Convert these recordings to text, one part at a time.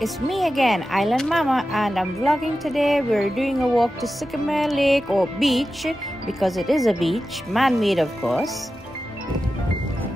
it's me again, Island Mama, and I'm vlogging today. We're doing a walk to Sikome Lake or beach because it is a beach, man-made of course.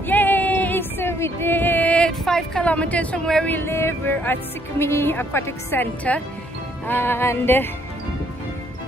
Yay! So we did five kilometers from where we live. We're at Sikome Aquatic Center and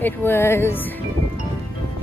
it was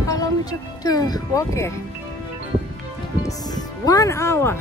how long it took to walk here? One hour.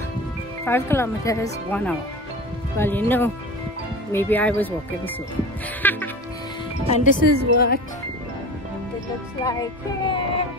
Five kilometers, one hour. Well, you know, maybe I was walking slow. and this is what it looks like here.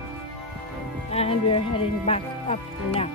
And we're heading back up now.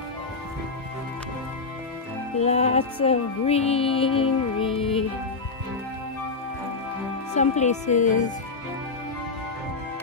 Lots of greenery. Some places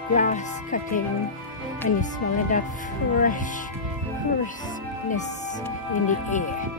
grass cutting and you smell that fresh crispness in the air.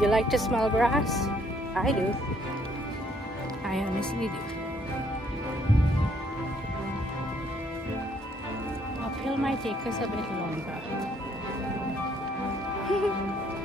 You like to smell grass? I do. I honestly do. Uphill might take us a bit longer.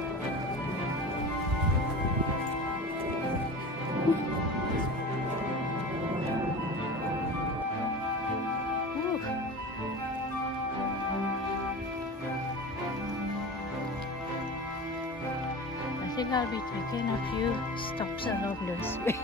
I'll be taking a few stops along this way.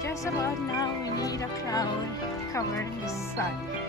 Just about now we need a cloud covering the sun.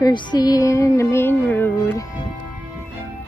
We're seeing the main road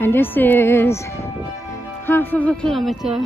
and this is half of a kilometer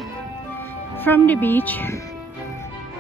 from the beach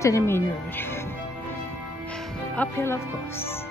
to the main road uphill of course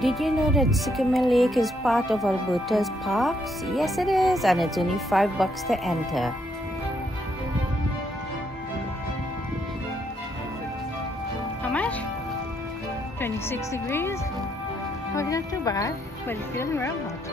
Did you know that Sikome Lake is part of Alberta's parks? Yes it is and it's only 5 bucks to enter. 26 degrees. Oh, not too bad, but it's feeling real hot.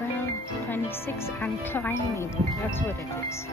Well, 26 and climbing, that's what it is.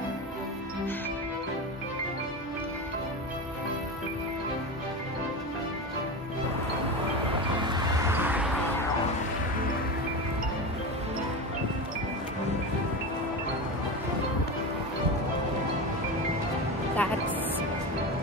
That's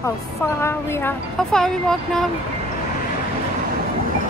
how far we are how far we walk now.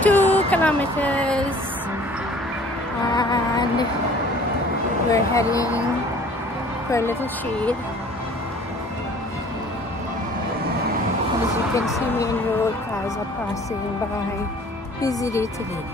Two kilometers. And we're heading for a little shade. As you can see main road cars are passing by busy day today.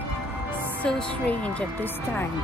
So strange at this time.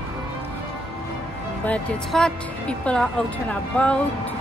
But it's hot. People are out and about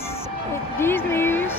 This, these leaves,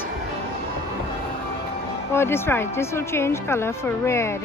oh this right, this will change color for red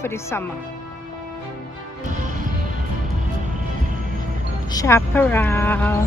for the summer. Chaparral.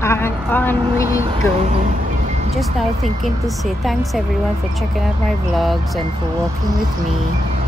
And on we go. Just now thinking to say thanks everyone for checking out my vlogs and for walking with me.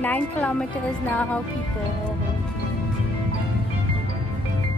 Nine kilometers now people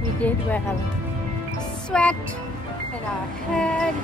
we did well. Sweat in our head,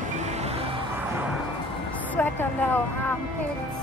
sweat on our armpits.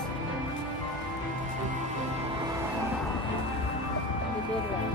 We did well.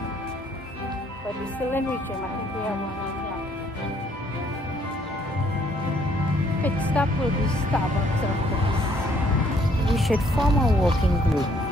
But we still reach him. I think we have one clock. Pit stop will be Starbucks, of course. We should form a walking group